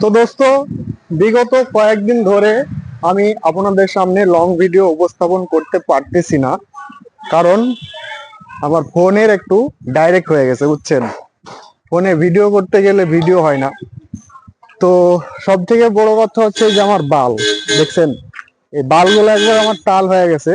তো দোস্ত, বিগত কয়েকদিন ধরে আমি আপনাদের সামনে লং ভিডিও উপস্থাপন করতে পারতেছি না। কারণ আমার ফোনের একটু ডাইরেক্ট হয়ে গেছে, বুঝছেন? ফোনে ভিডিও করতে গেলে ভিডিও হয় না। তো সব থেকে বড় কথা হচ্ছে যে আমার বাল, দেখছেন? এই বালগুলো একবার আমার টাল হয়ে গেছে।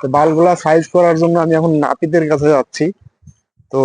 তো বালগুলা সাইজ করার জন্য আমি এখন নাপিতের কাছে যাচ্ছি। তো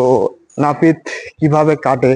নাপিত কীভাবে কাটে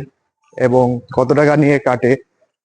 এবং কত টাকা নিয়ে কাটে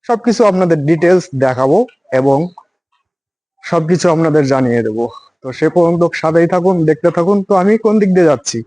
সবকিছু আপনাদের ডিটেলস দেখাবো এবং সবকিছু আপনাদের জানিয়ে দেবো। তো সে পর্যন্ত সাথেই থাকুন, দেখতে থাকুন। তো আমি কোন দিক দিয়ে যাচ্ছি?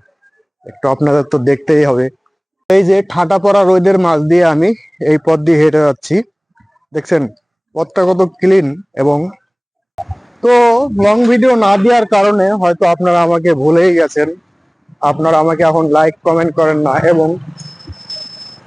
একটু আপনাদের তো দেখতেই হবে। এই যে ঠাটা পড়া রোদের মাঝ দিয়ে আমি এই পথ দিয়ে হেঁটে যাচ্ছি। দেখছেন? পথটা কত ক্লিন এবং তো লং ভিডিও না দেওয়ার কারণে হয়তো আপনারা আমাকে ভুলেই গেছেন। আপনারা আমাকে এখন লাইক কমেন্ট করেন না এবং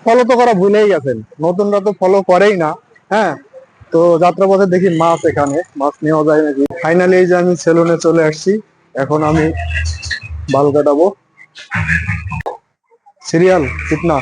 ফলো তো করা ভুলেই গেছেন। নতুনরা তো ফলো করেই না হ্যাঁ? তো যাত্রাপথে দেখি মাছ এখানে, মাছ নেওয়া যায় নাকি? ফাইনালি এই যে আমি সেলুনে চলে আসছি, এখন আমি বাল কাটাবো। সিরিয়াল কিতনা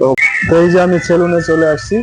তো এই যে আমি সেলুনে চলে আসছি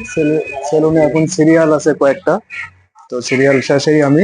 সেলুনে এখন সিরিয়াল আছে কয়েকটা। তো সিরিয়াল শেষেই আমি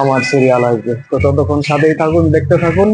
আমার সিরিয়াল আসবে। তো ততক্ষণ সাথেই থাকুন, দেখতে থাকুন।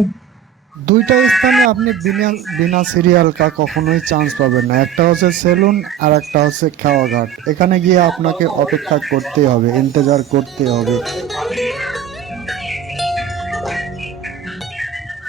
দুইটা স্থানে আপনি বিনা বিনা সিরিয়াল কা কখনোই চান্স পাবেন না। একটা হচ্ছে সেলুন আর একটা হচ্ছে খাওয়াঘাট। এখানে গিয়ে আপনাকে অপেক্ষা করতে হবে, ইন্তজার করতে হবে।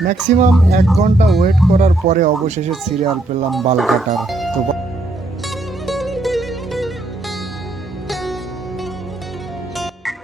ম্যাক্সিমাম এক ঘণ্টা ওয়েট করার পরে অবশেষে সিরিয়াল পেলাম বাল কাটার তো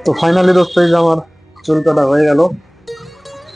তো ফাইনালি দোস্ত আমার চুল কাটা হয়ে গেল।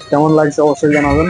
কেমন লাগছে অবশ্যই জানাবেন।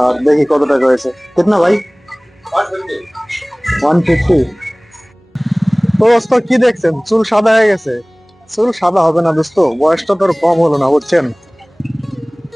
আর দেখি কত টাকা হয়েছে। কিতনা ভাই? ওয়ান ফিফটি তো দোস্ত কি দেখছেন? চুল সাদা হয়ে গেছে। চুল সাদা হবে না দোস্ত, বয়সটা তোর কম হলো না, বুঝছেন?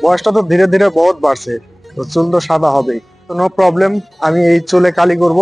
বয়সটা তো ধীরে ধীরে বহুত বাড়ছে, তো চুল তো সাদা হবেই। তো নো প্রবলেম আমি এই চুলে কালি করব।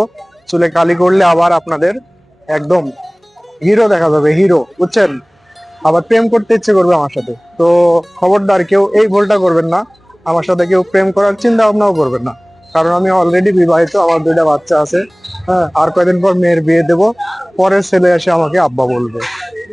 চুলে কালি করলে আবার আপনাদের একদম হিরো দেখা যাবে হিরো বুঝছেন? আবার প্রেম করতে ইচ্ছে করবে আমার সাথে। তো খবরদার কেউ এই ভুলটা করবেন না। আমার সাথে কেউ প্রেম করার চিন্তা ভাবনাও করবেন না। কারণ আমি অলরেডি বিবাহিত, আমার দুইটা বাচ্চা আছে। হ্যাঁ আর কয়েকদিন পর মেয়ের বিয়ে দেব, পরের ছেলে এসে আমাকে আব্বা বলবে।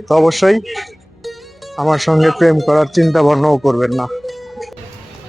তো অবশ্যই আমার সঙ্গে প্রেম করার চিন্তা ভাবনাও করবেন না।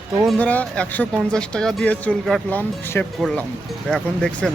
তো বন্ধুরা, একশো পঞ্চাশ টাকা দিয়ে চুল কাটলাম, শেভ করলাম। এখন দেখছেন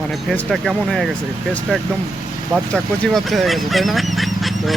মানে ফেসটা কেমন হয়ে গেছে। ফেসটা একদম বাচ্চা, কচি বাচ্চা হয়ে গেছে, তাই না? তো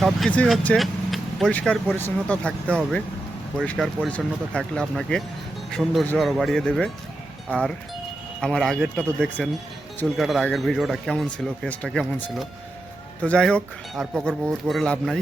সব কিছুই হচ্ছে পরিষ্কার পরিচ্ছন্নতা থাকতে হবে। পরিষ্কার পরিচ্ছন্নতা থাকলে আপনাকে সৌন্দর্য আরও বাড়িয়ে দেবে। আর আমার আগেরটা তো দেখছেন, চুল কাটার আগের ভিডিওটা কেমন ছিল ফেসটা কেমন ছিল। তো যাই হোক, আর পকর পকর করে লাভ নাই।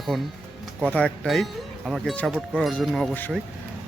এখন কথা একটাই, আমাকে সাপোর্ট করার জন্য অবশ্যই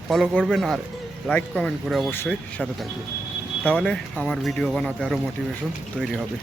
ফলো করবেন আর লাইক কমেন্ট করে অবশ্যই সাথে থাকবেন। তাহলে আমার ভিডিও বানাতে আরও মোটিভেশন তৈরি হবে।